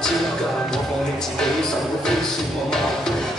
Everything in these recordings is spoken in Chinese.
之间，我放弃自己，神的飞说吗？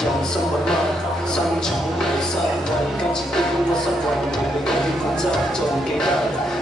人生漫漫，生闯失？畏，坚持的屈不屈，面对改验准则，做己得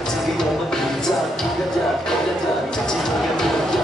自己有乜原则？一日过一日，日子再一